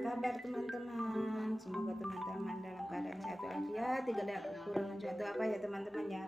kabar teman-teman? Semoga teman-teman dalam keadaan sehat walafiat, tidak ada kekurangan suatu apa ya teman-teman ya.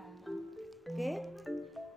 Oke.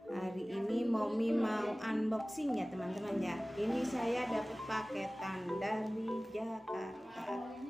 Hari ini Momi mau unboxing ya teman-teman ya. Ini saya dapat paketan dari Jakarta.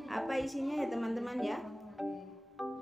Apa isinya ya teman-teman ya?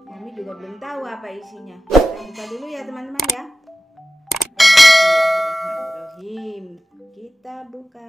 Momi juga belum tahu apa isinya. Kita buka dulu ya teman-teman ya. Kita buka.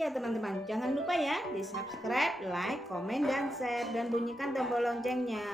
Iya teman-teman, jangan lupa ya di subscribe, like, komen, dan share dan bunyikan tombol loncengnya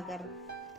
agar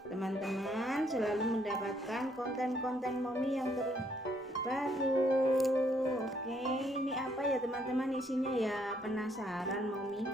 teman-teman selalu mendapatkan konten-konten momi yang terbaru. Oke, ini apa ya teman-teman isinya ya penasaran momi.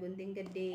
Gunting gede.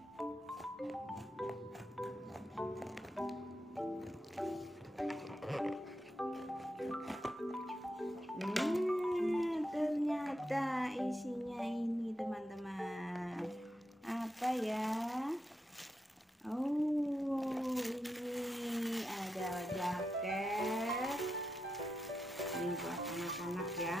Anak-anak ya.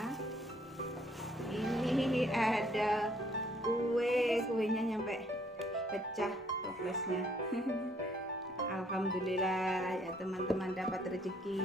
Ini ada kue, kuenya nyampe pecah toplesnya. Alhamdulillah ya teman-teman dapat rezeki.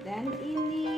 Dan ini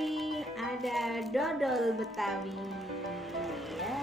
ada dodol Betawi. Ya.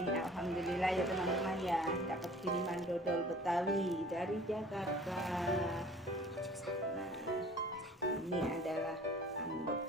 Ini alhamdulillah ya teman-teman ya dapat kiriman dodol Betawi dari Jakarta. Nah,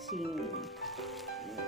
unboxing.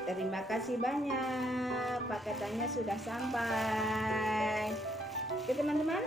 Terima kasih banyak paketannya sudah sampai. Oke teman-teman.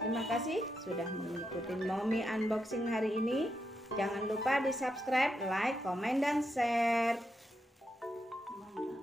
Terima kasih sudah mengikuti Momi unboxing hari ini. Jangan lupa di subscribe, like, komen, dan share.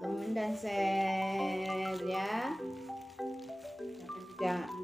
Komen dan share ya.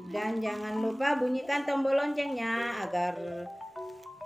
Dan jangan lupa bunyikan tombol loncengnya agar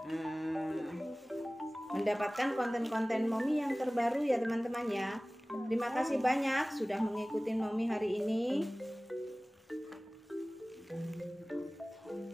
hmm, mendapatkan konten-konten Momi yang terbaru ya teman-teman ya. Terima kasih banyak sudah mengikuti Momi hari ini.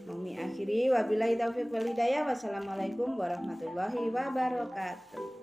Momi akhiri wabillahi taufiq wal hidayah. Wassalamualaikum warahmatullahi wabarakatuh.